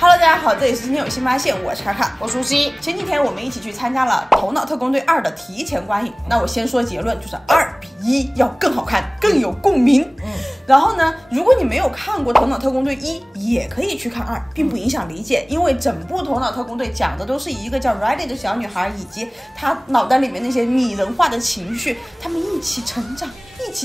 Hello，大家好，这里是今天有新发现，我是卡卡。我熟悉，前几天我们一起去参加了《头脑特工队二》的提前观影。那我先说结论，就是二比一要更好看，更有共鸣。嗯，然后呢，如果你没有看过《头脑特工队一》，也可以去看二，并不影响理解，因为整部《头脑特工队》讲的都是一个叫 Riley 的小女孩以及她脑袋里面那些拟人化的情绪，他们一起成长，一起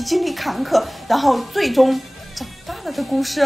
经历坎坷，然后最终长大了的故事。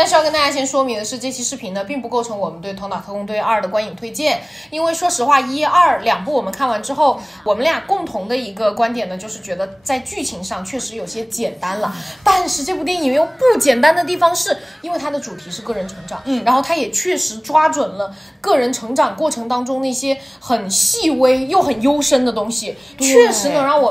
但是要跟大家先说明的是，这期视频呢并不构成我们对《头脑特工队二》的观影推荐，因为说实话，一二两部我们看完之后，我们俩共同的一个观点呢，就是觉得在剧情上确实有些简单了。但是这部电影又不简单的地方是，因为它的主题是个人成长，嗯，然后它也确实抓准了个人成长过程当中那些很细微又很幽深的东西，确实能让我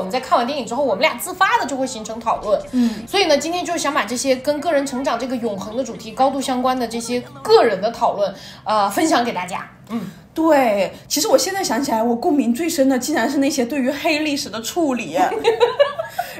们在看完电影之后，我们俩自发的就会形成讨论，嗯，所以呢，今天就是想把这些跟个人成长这个永恒的主。提高度相关的这些个人的讨论，呃，分享给大家。嗯，对，其实我现在想起来，我共鸣最深的竟然是那些对于黑历史的处理。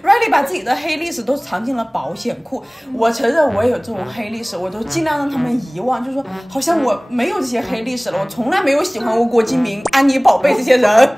Riley 把自己的黑历史都藏进了保险库。我承认我也有这种黑历史，我都尽量让他们遗忘，就是说好像我没有这些黑历史了。我从来没有喜欢过郭敬明、安妮宝贝这些人。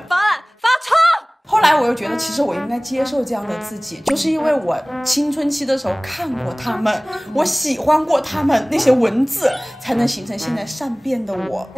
发发车。后来我又觉得，其实我应该接受这样的自己，就是因为我青春期的时候看过他们，我喜欢过他们那些文字，才能形成现在善变的我。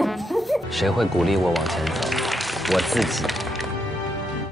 谁会鼓励我往前走？我自己。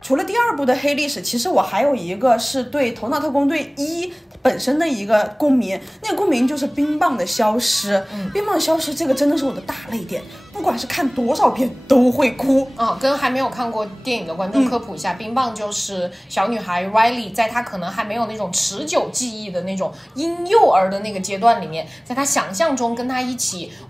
除了第二部的黑历史，其实我还有一个是对《头脑特工队一》本身的一个共鸣，那个共鸣就是冰棒的消失。冰棒消失，这个真的是我的大泪点，不管是看多少遍都会哭。啊，跟还没有看过电影的观众科普一下，冰棒就是小女孩 Riley 在她可能还没有那种持久记忆的那种婴幼儿的那个阶段里面，在她想象中跟她一起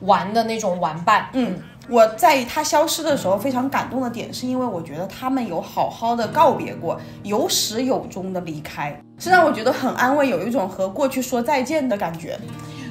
玩的那种玩伴。嗯。我在他消失的时候非常感动的点，是因为我觉得他们有好好的告别过，有始有终的离开，是让我觉得很安慰，有一种和过去说再见的感觉。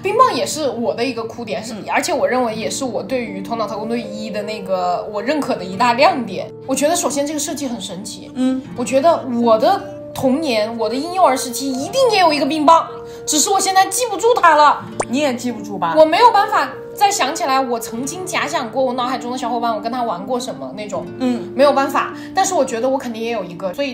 冰棒也是我的一个哭点，是，而且我认为也是我对于《头脑特工队一》的那个我认可的一大亮点。我觉得首先这个设计很神奇，嗯，我觉得我的童年，我的婴幼儿时期一定也有一个冰棒，只是我现在记不住它了。你也记不住吧？我没有办法。再想起来，我曾经假想过我脑海中的小伙伴，我跟他玩过什么那种，嗯，没有办法。但是我觉得我肯定也有一个，所以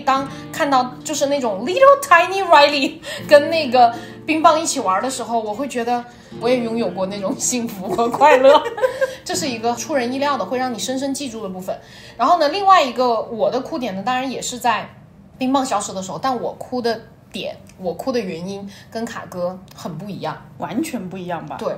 当看到就是那种 little tiny Riley 跟那个冰棒一起玩的时候，我会觉得我也拥有过那种幸福和快乐。这是一个出人意料的，会让你深深记住的部分。然后呢，另外一个我的哭点呢，当然也是在冰棒消失的时候，但我哭的点，我哭的原因跟卡哥很不一样，完全不一样吧？对。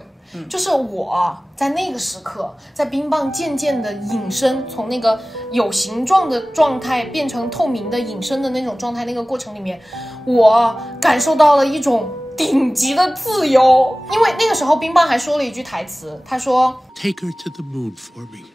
就是我在那个时刻，在冰棒渐渐的隐身，从那个有形状的状态变成透明的隐身的那种状态，那个过程里面，我感受到了一种顶级的自由。因为那个时候，冰棒还说了一句台词，他说：“Take her to the moon for me,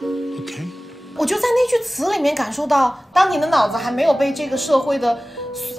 OK？” 我就在那句词里面感受到，当你的脑子还没有被这个社会的。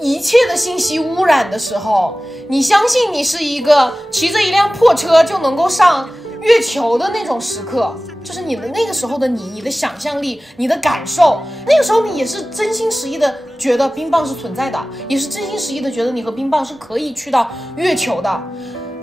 一切的信息污染的时候，你相信你是一个骑着一辆破车就能够上月球的那种时刻，就是你的那个时候的你，你的想象力，你的感受，那个时候你也是真心实意的觉得冰棒是存在的，也是真心实意的觉得你和冰棒是可以去到月球的，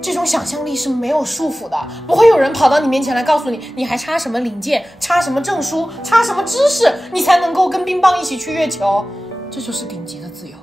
这种想象力是没有束缚的，不会有人跑到你面前来告诉你，你还差什么零件，差什么证书，差什么知识，你才能够跟冰棒一起去月球。这就是顶级的自由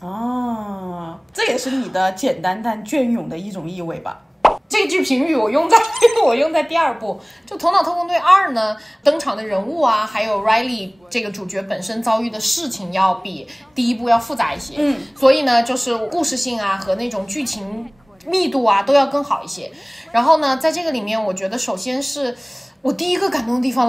哦，这也是你的简单但隽永的一种意味吧？这句评语我用在我用在第二部，就《头脑特工队二》呢，登场的人物啊，还有 Riley 这个主角本身遭遇的事情要比第一部要复杂一些，嗯，所以呢，就是故事性啊和那种剧情密度啊都要更好一些。然后呢，在这个里面，我觉得首先是。我第一个感动的地方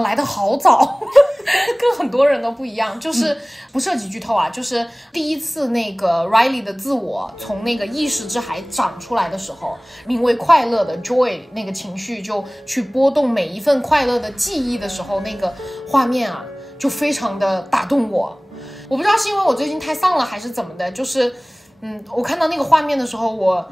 来的好早，跟很多人都不一样，就是不涉及剧透啊，就是第一次那个 Riley 的自我从那个意识之海长出来的时候，名为快乐的 Joy 那个情绪就去波动每一份快乐的记忆的时候，那个画面啊，就非常的打动我。我不知道是因为我最近太丧了还是怎么的，就是。嗯，我看到那个画面的时候，我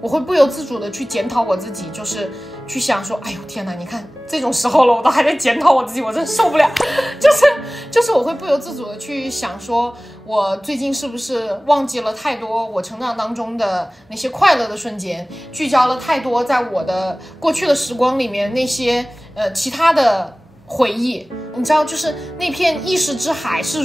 我会不由自主的去检讨我自己，就是去想说，哎呦天哪，你看这种时候了，我都还在检讨我自己，我真受不了。就是就是我会不由自主的去想说，我最近是不是忘记了太多我成长当中的那些快乐的瞬间，聚焦了太多在我的过去的时光里面那些呃其他的回忆。你知道，就是那片意识之海是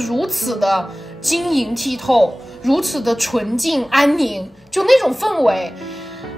如此的晶莹剔透，如此的纯净安宁，就那种氛围，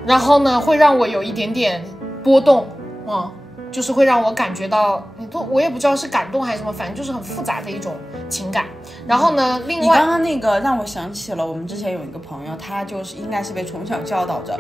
然后呢，会让我有一点点波动，啊、就是会让我感觉到，你都我也不知道是感动还是什么，反正就是很复杂的一种情感。然后呢，另外你刚刚那个让我想起了我们之前有一个朋友，他就是应该是被从小教导着，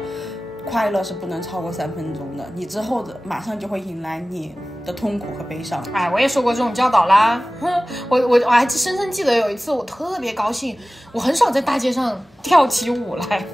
快乐是不能超过三分钟的，你之后的马上就会迎来你的痛苦和悲伤。哎，我也受过这种教导啦。哼，我我我还深深记得有一次，我特别高兴，我很少在大街上跳起舞来，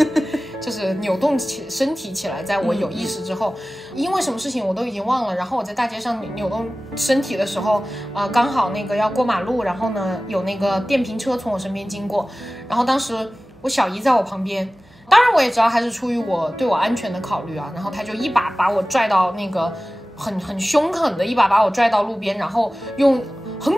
就是扭动起身体起来，在我有意识之后，因为什么事情我都已经忘了。然后我在大街上扭动身体的时候，呃，刚好那个要过马路，然后呢有那个电瓶车从我身边经过，然后当时我小姨在我旁边。当然，我也知道他是出于我对我安全的考虑啊，然后他就一把把我拽到那个很很凶狠的一把把我拽到路边，然后用很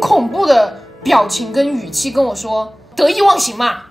恐怖的表情跟语气跟我说：“得意忘形嘛！”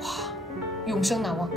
哇，永生难忘。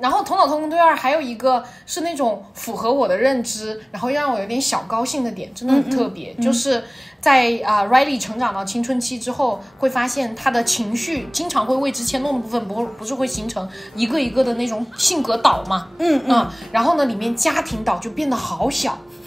然后《头脑特工队二》还有一个是那种符合我的认知，然后让我有点小高兴的点，真的很特别，就是在啊、Riley 成长到青春期之后，会发现他的情绪经常会为之牵动的部分，不不是会形成一个一个的那种性格岛嘛？嗯嗯、然后呢，里面家庭岛就变得好小，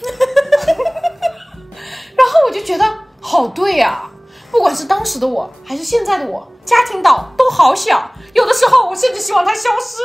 然后我就觉得好对呀、不管是当时的我还是现在的我，家庭岛都好小，有的时候我甚至希望它消失。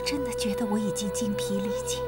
我真的觉得我已经精疲力尽。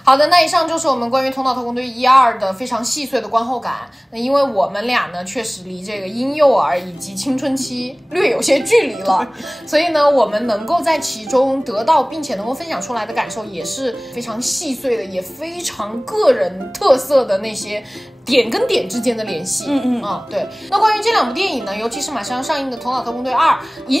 好的，那以上就是我们关于《头脑特工队》一二的非常细碎的观后感。那因为我们俩呢，确实离这个婴幼儿以及青春期略有些距离了，所以呢，我们能够在其中得到并且能够分享出来的感受，也是非常细碎的，也非常个人特色的那些点跟点之间的联系。嗯嗯啊，对。那关于这两部电影呢，尤其是马上要上映的《头脑特工队二》，一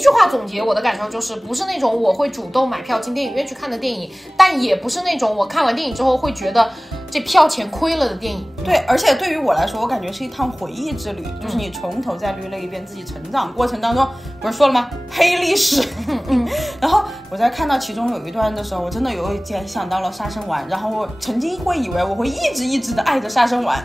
句话总结我的感受就是，不是那种我会主动买票进电影院去看的电影，但也不是那种我看完电影之后会觉得这票钱亏了的电影。对，而且对于我来说，我感觉是一趟回忆之旅，就是你从头再捋了一遍自己成长过程当中，不是说了吗？黑历史。嗯，然后我在看到其中有一段的时候，我真的有一点想到了杀生丸，然后我曾经会以为我会一直一直的爱着杀生丸，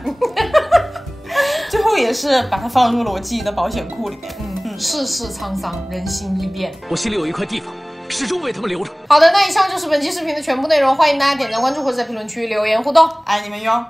最后也是把它放入了我记忆的保险库里面。嗯，世事沧桑，人心易变。我心里有一块地方，始终为他们留着。好的，那以上就是本期视频的全部内容，欢迎大家点赞关注或者在评论区留言互动。爱你们哟。